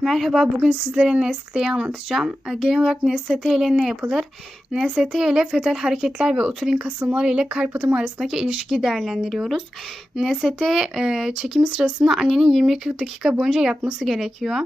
Merhaba, bugün sizlere NST'yi anlatacağım. Ee, Genel olarak NST ile ne yapılır? NST ile fetal hareketler ve oturin kasılmaları ile kalp atımı arasındaki ilişkiyi değerlendiriyoruz. NST e, çekimi sırasında annenin 20-40 dakika boyunca yatması gerekiyor.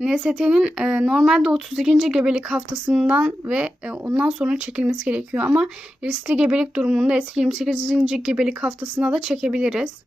NST'nin e, normalde 32. gebelik haftasından ve e, ondan sonra çekilmesi gerekiyor ama riskli gebelik durumunda ise 28. gebelik haftasında da çekebiliriz.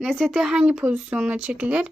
NST hangi pozisyonla çekilir?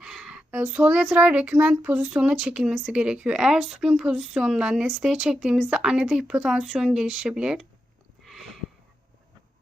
E, Sol lateral reküment pozisyonuna çekilmesi gerekiyor. Eğer supin pozisyonda NST'yi çektiğimizde annede hipotansiyon gelişebilir.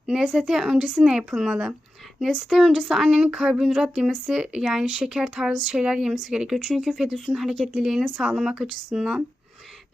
NST öncesi ne yapılmalı? NST öncesi annenin karbonhidrat yemesi yani şeker tarzı şeyler yemesi gerekiyor. Çünkü fetüsün hareketliliğini sağlamak açısından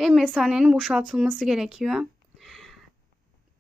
ve mesanenin boşaltılması gerekiyor.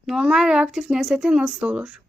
Normal reaktif NST nasıl olur?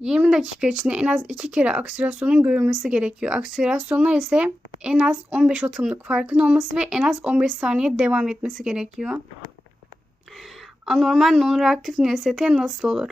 20 dakika içinde en az 2 kere aksirasyonun görülmesi gerekiyor. Aksirasyonlar ise en az 15 atımlık farkın olması ve en az 15 saniye devam etmesi gerekiyor. Anormal non-reaktif NST nasıl olur?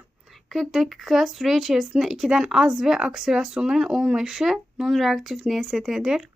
40 dakika süre içerisinde 2'den az ve aksirasyonların olmayışı non-reaktif NST'dir.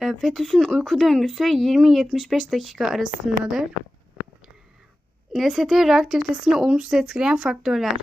E, Fetüsün uyku döngüsü 20-75 dakika arasındadır. NST reaktivitesini olumsuz etkileyen faktörler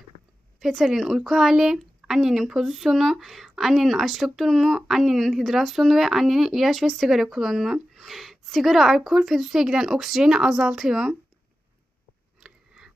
fetalin uyku hali, annenin pozisyonu, annenin açlık durumu, annenin hidrasyonu ve annenin ilaç ve sigara kullanımı. Sigara alkol fetüse giden oksijeni azaltıyor.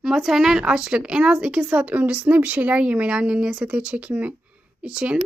Maternal açlık en az 2 saat öncesinde bir şeyler yemeli annenin NST çekimi için.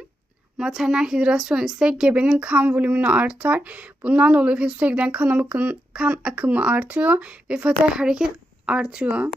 Maternal hidrasyon ise gebenin kan volümünü artar. Bundan dolayı fetüse giden kan akımı, artıyor ve fetal hareket artıyor.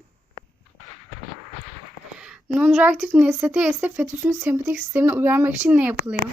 Non-reaktif NST ise fetüsün sempatik sistemini uyarmak için ne yapılıyor?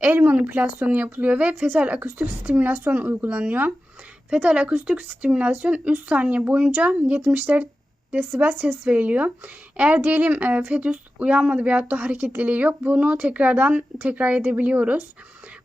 El manipülasyonu yapılıyor ve fetal akustik stimülasyon uygulanıyor. Fetal akustik stimülasyon 3 saniye boyunca 70'ler desibel ses veriliyor. Eğer diyelim e, fetüs uyanmadı veyahut da hareketliliği yok bunu tekrardan tekrar edebiliyoruz.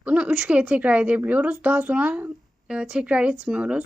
Bunu 3 kere tekrar edebiliyoruz. Daha sonra e, tekrar etmiyoruz.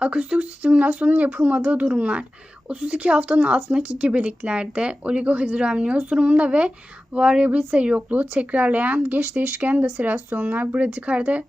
Akustik stimülasyonun yapılmadığı durumlar. 32 haftanın altındaki gebeliklerde oligohidroamniyoz durumunda ve varyabilite yokluğu tekrarlayan geç değişken deselasyonlar bradikarda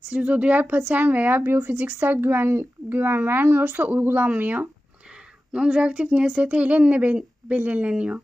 sinüzodiyal patern veya biyofiziksel güven, güven vermiyorsa uygulanmıyor. Non-reaktif NST ile ne be belirleniyor?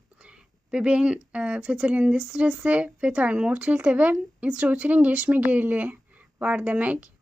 Bebeğin e, fetal endüstrisi, fetal mortalite ve intrauterin gelişme geriliği var demek.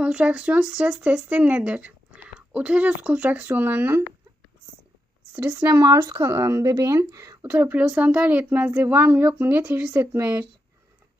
Kontraksiyon stres testi nedir? Uterus kontraksiyonlarının stresine maruz kalan bebeğin uteroplasental yetmezliği var mı yok mu diye teşhis etmeye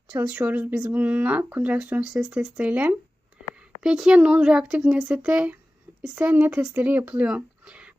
çalışıyoruz biz bununla kontraksiyon stres testiyle. Peki ya non-reaktif NST ise ne testleri yapılıyor?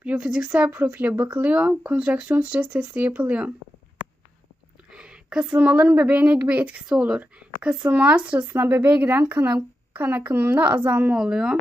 Biyofiziksel profile bakılıyor, kontraksiyon stres testi yapılıyor. Kasılmaların bebeğe ne gibi etkisi olur? Kasılmalar sırasında bebeğe giden kan, kan akımında azalma oluyor.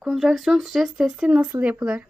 Kontraksiyon stres testi nasıl yapılır?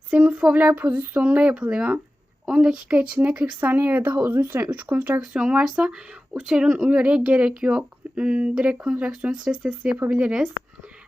Semifovler pozisyonunda yapılıyor. 10 dakika içinde 40 saniye ve daha uzun süren 3 kontraksiyon varsa uterin uyarıya gerek yok. Hmm, direkt kontraksiyon stres testi yapabiliriz.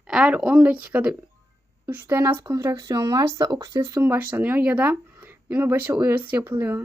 Eğer 10 dakikada 3'ten az kontraksiyon varsa oksijasyon başlanıyor ya da meme başı uyarısı yapılıyor.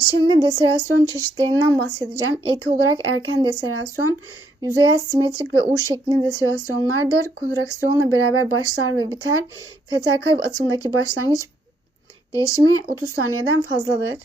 Şimdi deselasyon çeşitlerinden bahsedeceğim. İlk olarak erken deselasyon, yüzeyel simetrik ve U şeklinde deselasyonlardır. Kontraksiyonla beraber başlar ve biter. Fetal kalp atımındaki başlangıç değişimi 30 saniyeden fazladır.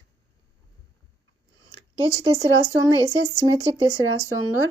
Geç deselasyonda ise simetrik deselasyondur.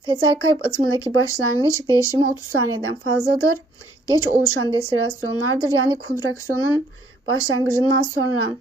Fetal kalp atımındaki başlangıç değişimi 30 saniyeden fazladır. Geç oluşan deselasyonlardır. Yani kontraksiyonun başlangıcından sonra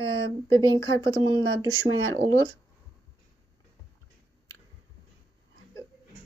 e, bebeğin kalp atımında düşmeler olur.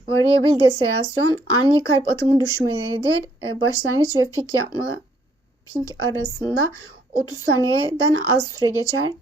Variabil deselasyon ani kalp atımı düşmeleridir. E, başlangıç ve pik yapma pik arasında 30 saniyeden az süre geçer.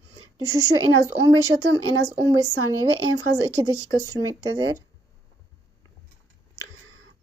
Düşüşü en az 15 atım, en az 15 saniye ve en fazla 2 dakika sürmektedir.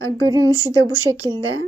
E, görünüşü de bu şekilde.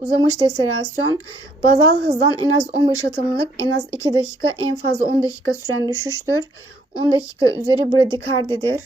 Uzamış deselasyon bazal hızdan en az 15 atımlık en az 2 dakika en fazla 10 dakika süren düşüştür. 10 dakika üzeri bradikardidir.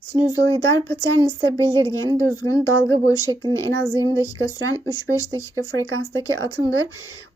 Sinüzoidal patern ise belirgin, düzgün, dalga boyu şeklinde en az 20 dakika süren 3-5 dakika frekanstaki atımdır.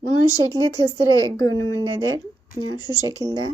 Bunun şekli testere görünümündedir. Yani şu şekilde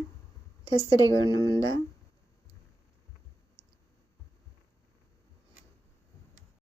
testere görünümünde.